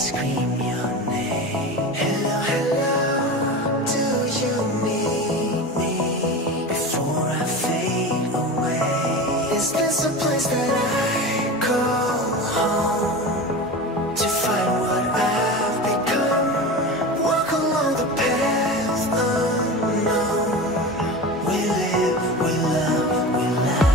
ice cream.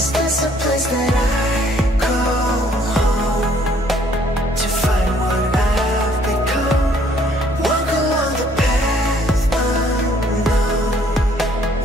Is this a place that I go home to find what I've become? Walk along the path unknown.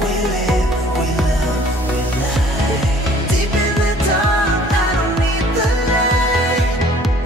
We live, we love, we lie. Deep in the dark, I don't need the light.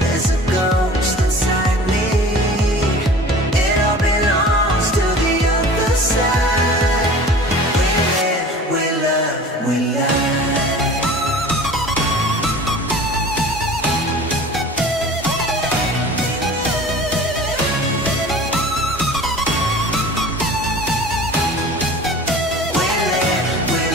There's a ghost inside me. It all belongs to the other side. We live, we love, we lie.